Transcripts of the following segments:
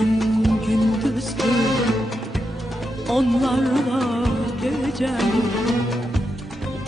Aydın gündüzdü Onlarla gecem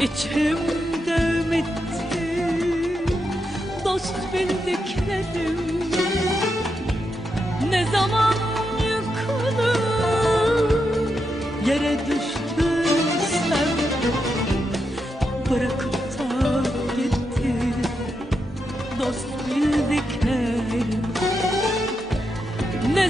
İçimde ümitti Dost bildiklerim. Ne zaman yıkılır Yere düştüysem Bırakıp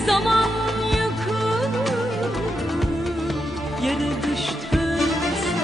zaman yıkılır yere düştüyse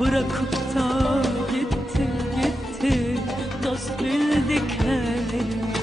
Bırakıp da gitti gitti dost bildiklerim Nerede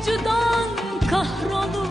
Acıdan kahrolup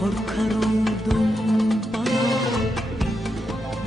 Korkar oldum bana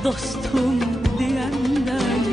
dostum diyenden.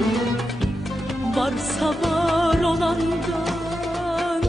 Varsa var olandan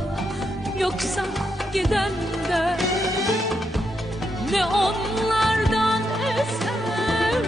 yoksa gidenden. Ne onlardan eser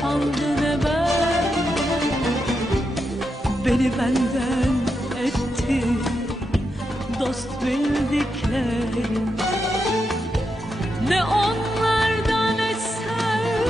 kaldı ne ben. Beni benden etti dost bildiklerim ne onlardan eser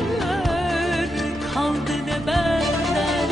kaldı ne benden.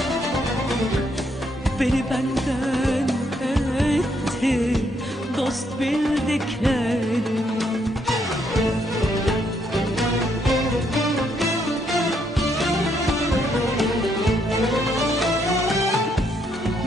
Beni benden etti dost bildiklerim.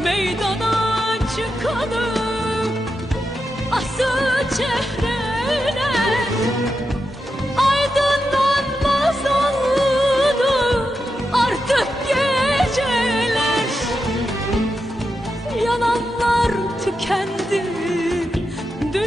Meydana çıkalım asıl çehreler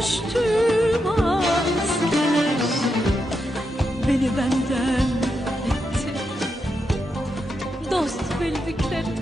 düştü maskeler Beni benden etti dost bildiklerim.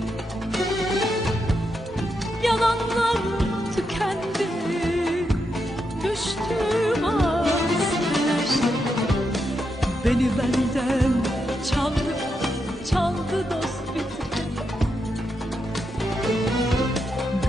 Yalanlar tükendi. Düştü maskeler Beni benden çaldı, çaldı dost bitti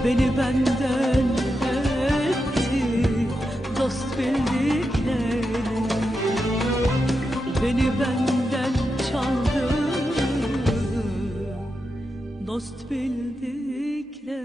Beni benden dost bildikler.